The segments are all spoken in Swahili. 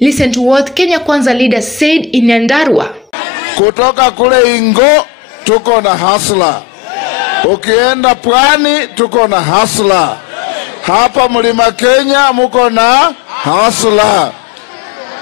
Listen to what Kenya Kwanza leader said in Nyandarua. Kutoka kule Ingo tuko na hasla, ukienda pwani tuko na hasla, hapa mlima Kenya muko na hasla,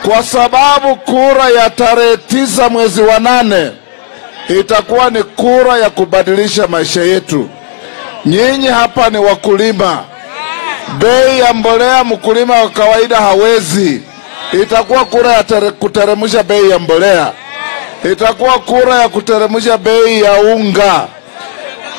kwa sababu kura ya tarehe tisa mwezi wa nane itakuwa ni kura ya kubadilisha maisha yetu. Nyinyi hapa ni wakulima, bei ya mbolea mkulima wa kawaida hawezi. Itakuwa kura ya tere, kuteremsha bei ya mbolea, itakuwa kura ya kuteremsha bei ya unga.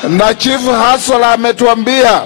Na Chief Hasala ametuambia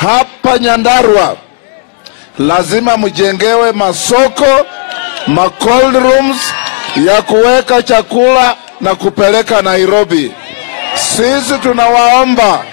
hapa Nyandarua lazima mjengewe masoko ma cold rooms ya kuweka chakula na kupeleka Nairobi. Sisi tunawaomba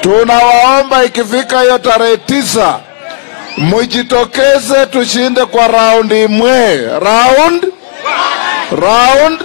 tunawaomba ikifika hiyo tarehe tisa mujitokeze, tushinde kwa raundi imwe, round? Round,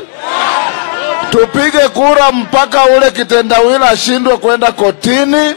tupige kura mpaka ule kitendawili ashindwe kwenda kotini,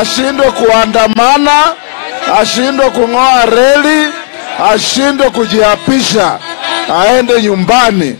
ashindwe kuandamana, ashindwe kung'oa reli, ashindwe kujiapisha, aende nyumbani.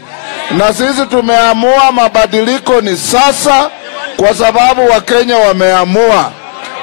Na sisi tumeamua mabadiliko ni sasa, kwa sababu Wakenya wameamua,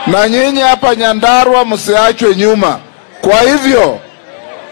na nyinyi hapa Nyandarua msiachwe nyuma. Kwa hivyo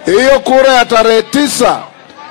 hiyo kura ya tarehe tisa,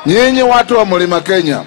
nyinyi watu wa mlima Kenya,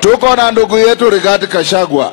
tuko na ndugu yetu Rigathi Gachagua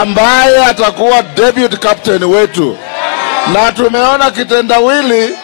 ambaye atakuwa deputy captain wetu, na tumeona kitendawili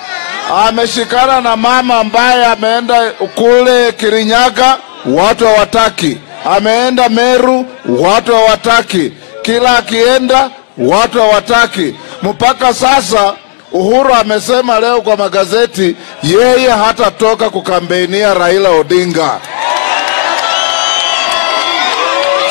ameshikana na mama ambaye ameenda kule Kirinyaga, watu hawataki. Ameenda Meru, watu hawataki. Kila akienda watu hawataki. Mpaka sasa Uhuru amesema leo kwa magazeti yeye hatatoka kukambeinia Raila Odinga.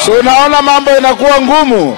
So unaona mambo inakuwa ngumu,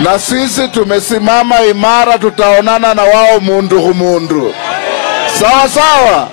na sisi tumesimama imara, tutaonana na wao mundu humundu, sawa sawa.